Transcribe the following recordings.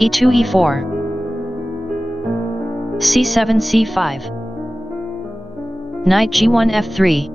e2 e4 c7 c5 knight g1 f3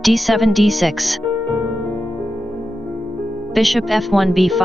d7 d6 bishop f1 b5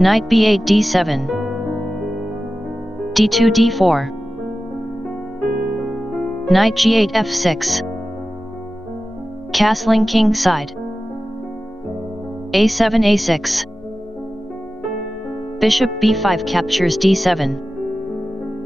knight b8 d7 d2 d4 knight g8 f6 castling king side a7 a6 Bishop b5 captures d7.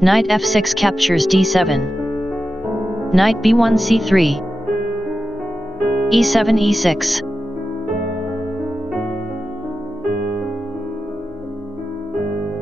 Knight f6 captures d7. Knight b1 c3. e7 e6.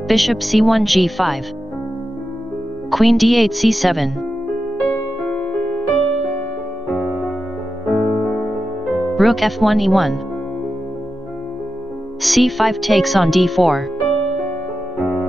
Bishop c1 g5. Queen d8 c7. Rook f1 e1. c5 takes on d4.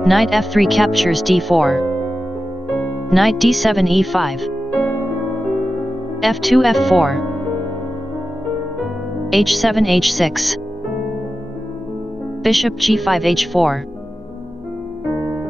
Knight f3 captures d4. Knight d7 e5. f2 f4. h7 h6. Bishop g5 h4.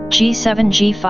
g7 g5.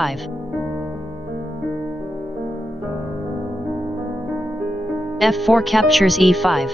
f4 captures e5.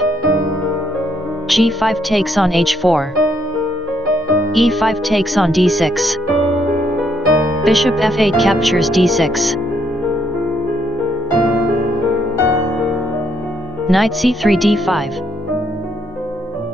g5 takes on h4. e5 takes on d6. Bishop f8 captures d6. Knight c3 d5.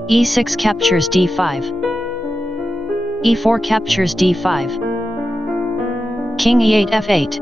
e6 captures d5. e4 captures d5. King e8 f8.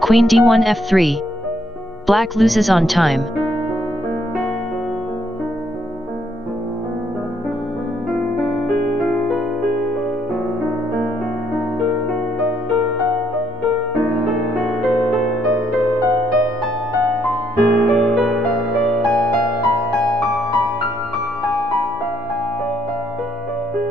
Queen d1 f3. Black loses on time.